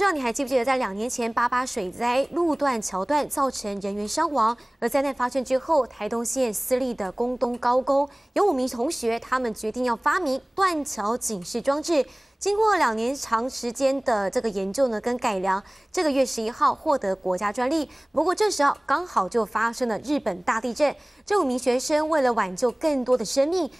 不知道你还记不记得，在两年前八八水灾路段桥段造成人员伤亡，而灾难发生之后，台东县私立的宫东高工有五名同学，他们决定要发明断桥警示装置。经过两年长时间的这个研究呢跟改良，这个月十一号获得国家专利。不过这时候刚好就发生了日本大地震，这五名学生为了挽救更多的生命，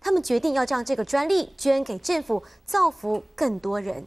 他们决定要将这个专利捐给政府，造福更多人。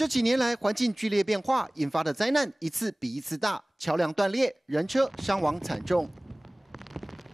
这几年来，环境剧烈变化引发的灾难一次比一次大，桥梁断裂，人车伤亡惨重。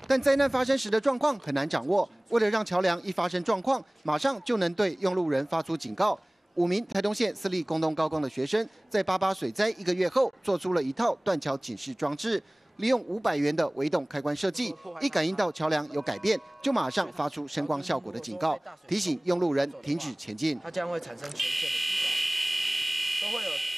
但灾难发生时的状况很难掌握。为了让桥梁一发生状况，马上就能对用路人发出警告，五名台东县私立工东高工的学生，在八八水灾一个月后，做出了一套断桥警示装置，利用五百元的微动开关设计，一感应到桥梁有改变，就马上发出声光效果的警告，提醒用路人停止前进。它将会产生全线的，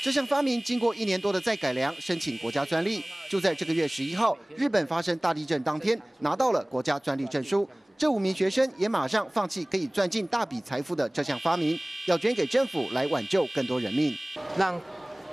这项发明经过一年多的再改良，申请国家专利。就在这个月十一号，日本发生大地震当天，拿到了国家专利证书。这五名学生也马上放弃可以赚进大笔财富的这项发明，要捐给政府来挽救更多人命，让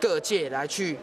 各界来去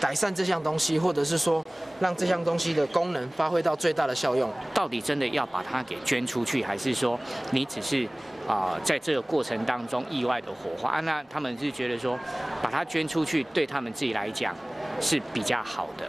改善这项东西，或者是说让这项东西的功能发挥到最大的效用。到底真的要把它给捐出去，还是说你只是啊在这个过程当中意外的火花？那他们是觉得说把它捐出去，对他们自己来讲是比较好的。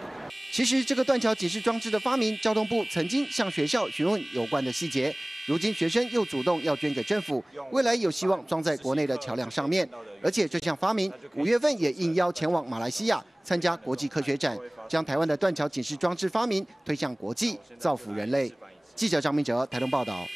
其实这个断桥警示装置的发明，交通部曾经向学校询问有关的细节。如今学生又主动要捐给政府，未来有希望装在国内的桥梁上面。而且这项发明五月份也应邀前往马来西亚参加国际科学展，将台湾的断桥警示装置发明推向国际，造福人类。记者张明哲台东报道。